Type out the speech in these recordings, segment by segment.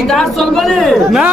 এটা আর চলবে না।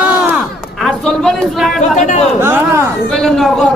আর চলবে না কথা না। না। কইলে নগদ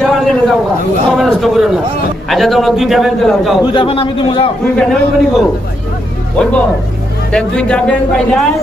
দেওয়ার গেলে যাও সময় নষ্ট করো না। আচ্ছা তোমরা দুইটা ব্যান দিলাম যাও যাবেন আমি তুমি যাও। তুই ব্যানে ওই গো? বলব তে দুইটা ব্যান পাই যায়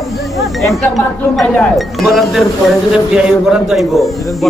একটা বাথরুম পাই যায় বরাদ্দের পরে যদি বিআই বরাদ্দ আইব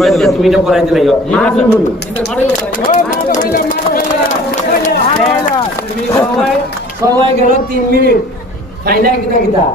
এটা তুমি এটা পড়াই দিলাই মা আছে বলু সবাই সবাই গেল তিন মিনিট। ফাইনা কিটা কিটা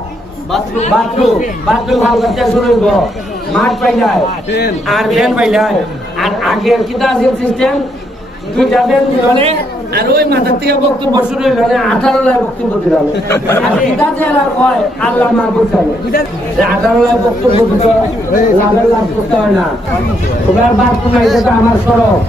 বাথরুম। বাথরুম বাথরুম ভালো শুরু হইব মাঠ পাইলাই আর ভ্যান পাইলাই আর আগের কিটা আছে সিস্টেম দুইটা ভ্যান দিলে আর ওই মাথার থেকে বক্তব্য শুরু হইল আঠারো লাখ বক্তব্য দিল আর কিটা যে এরা কয় আল্লাহ মা বুঝালে আঠারো লাখ বক্তব্য দিতে লাভের লাভ করতে হয় না। তোমার বাথরুম আইছে তো আমার সড়ক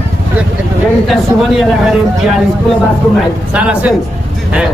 এটা সুমনি এলাকার এমপি আর স্কুলে বাথরুম নাই। স্যার আছেন? হ্যাঁ।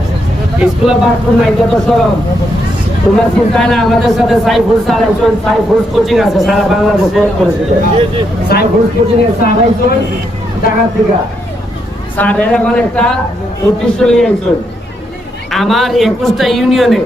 স্কুলে বাথরুম নাই যত সরম তোমরা চিন্তা না আমাদের সাথে সাইফুল স্যার একজন সাইফুল কোচিং আছে? সারা বাংলাদেশে করেছিল সাইফুল কোচিং এর স্যার একজন ঢাকা থেকে স্যার এখন একটা উদ্দেশ্য নিয়ে একজন। আমার একুশটা ইউনিয়নে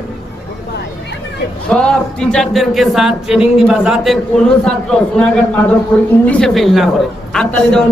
সব টিচারদেরকে স্যার ট্রেনিং দিবা যাতে কোনো ছাত্র সোনাঘাট মাধবপুর ইংলিশে ফেল না করে। আত্মালি দেওয়ান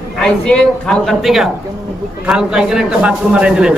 আইসে খালকার থেকে খালকা এখানে একটা বাথরুম বানাই দিলে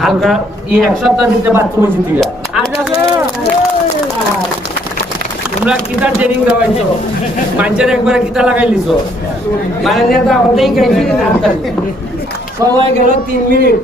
খালকা এই এক সপ্তাহ দিতে বাথরুম হয়েছে তোমরা কিতা ট্রেনিং দেওয়াইছো। মানুষের একবারে কিতা লাগাই লিছো। মানে নেতা হতেই না গেল তিন মিনিট।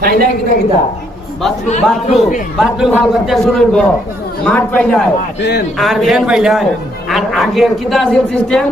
ফাইনা কিতা কিতা বাথরুম বাথরুম বাথরুম ভালো করতে শুরু হইব। মাঠ পাইলাই আর ভ্যান পাইলাই আর আগের কিতা আছে সিস্টেম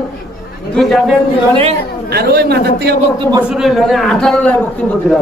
আর ওই মাথার থেকে বক্তব্য শুরু হইল আঠারো বক্তব্য দিল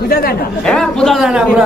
বুঝালে হ্যাঁ বোঝা যায় না আমরা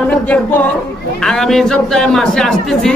আমরা দেখব আগামী সপ্তাহে মাসে আসতেছি।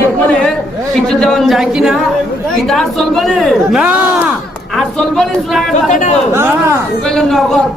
দেখব রে, কিছু দেওয়ান যায় কিনা? কিতা আর চলবে না। আর চলবে না নগদ।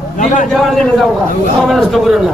গেলে যাও সময় নষ্ট করো না।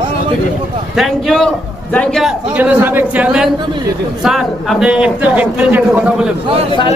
থ্যাংক ইউ জায়গা এখানে সাবেক চেয়ারম্যান স্যার আপনি একটা এক মিনিট কথা বলেন স্যার।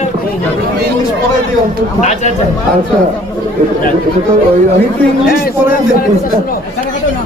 আচ্ছা আচ্ছা আচ্ছা এটা তো ওই- আমি তো ইংলিশ পড়ে দিই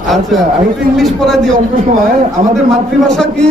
আচ্ছা আমি তো ইংলিশ পড়াই দিই অল্প সময়। আমাদের মাতৃভাষা কি?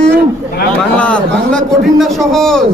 বাংলা। বাংলা কঠিন না সহজ?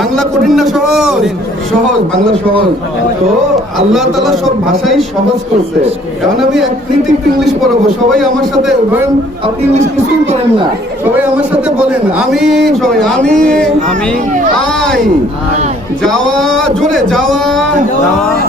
বাংলা কঠিন না সহজ? সহজ বাংলা সহজ। তো আল্লাহ তালা সব ভাষাই সহজ করছে। এখন আমি এক মিনিট একটু ইংলিশ পড়াবো। সবাই আমার সাথে ধরেন আপনি ইংলিশ কিছুই করেন না। সবাই আমার সাথে বলেন আমি সবাই আমি আমি। আই। যাওয়া জোরে যাওয়া।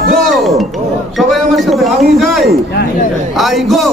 গো সবাই আমার সাথে আমি যাই। আই গো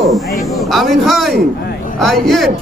আমি খাই। আই এট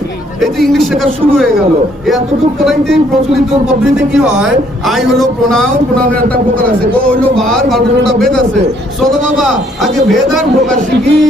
যে ইংলিশ শেখা শুরু হয়ে গেল। এতটুকু পড়াইতে প্রচলিত পদ্ধতিতে কি হয়? আই হলো প্রোনাউন প্রোনাউনের একটা প্রকার আছে। গো হলো বার বার ভেদ আছে। চলো বাবা আগে ভেদ আর প্রকার শিখি।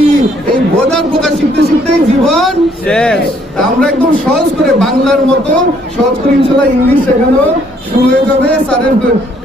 এই ভেদ আর প্রকার শিখতে শিখতেই জীবন শেষ। আমরা একদম সহজ করে বাংলার মতো সহজ করে ইনশাল্লাহ ইংলিশ শেখানো শুরু হয়ে যাবে। স্যারের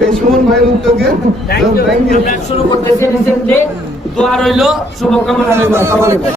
এই সুমন ভাইয়ের উদ্যোগে। শুরু করতেছি রিসেন্টলি দোয়া রইল শুভকামনা রইল।